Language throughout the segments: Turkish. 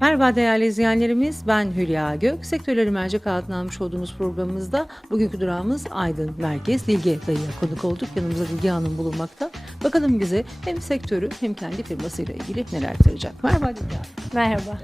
Merhaba değerli izleyenlerimiz, ben Hülya Gök. Sektörleri mercek altına almış olduğumuz programımızda bugünkü durağımız Aydın Merkez Dilge Dayı'ya konuk olduk. Yanımızda Dilge Hanım bulunmakta. Bakalım bize hem sektörü hem kendi firmasıyla ilgili neler aktaracak. Merhaba Dilge Hanım. Merhaba.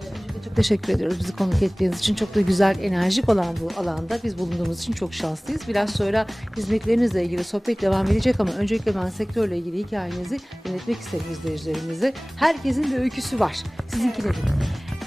Teşekkür ediyoruz bizi konuk ettiğiniz için. Çok da güzel, enerjik olan bu alanda biz bulunduğumuz için çok şanslıyız. Biraz sonra hizmetlerinizle ilgili sohbet devam edecek ama öncelikle ben sektörle ilgili hikayenizi dinletmek isterim izleyicilerimize. Herkesin bir öyküsü var. Sizinki nedir?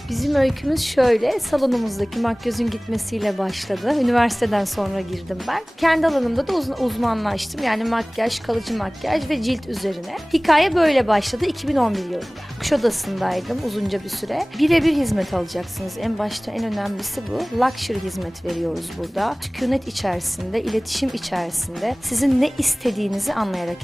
Bizim öykümüz şöyle, salonumuzdaki makyözün gitmesiyle başladı. Üniversiteden sonra girdim ben. Kendi alanımda da uz- uzmanlaştım. Yani makyaj, kalıcı makyaj ve cilt üzerine. Hikaye böyle başladı 2011 yılında. Kuşadası'ndaydım uzunca bir süre. Birebir hizmet alacaksınız. En başta en önemlisi bu. Luxury hizmet veriyoruz burada. Sükunet içerisinde, iletişim içerisinde sizin ne istediğinizi anlayarak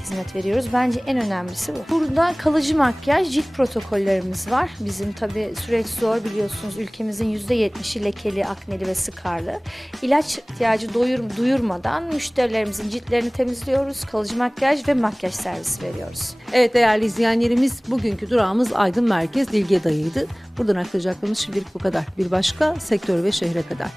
hizmet veriyoruz. Bence en önemlisi bu. Burada kalıcı makyaj, cilt protokollerimiz var. Bizim tabii süreç zor biliyorsunuz. Ülkemizin %70'i lekeli, akneli ve sıkarlı. İlaç ihtiyacı doyur, duyurmadan müşterilerimizin ciltlerini temizliyoruz. Kalıcı makyaj ve makyaj servisi veriyoruz. Evet değerli izleyenlerimiz bugünkü durağımız Aydın Merkez Dilge Dayı'ydı. Buradan aktaracaklarımız şimdilik bu kadar. Bir başka sektör ve şehre kadar.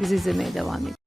Bizi izlemeye devam edin.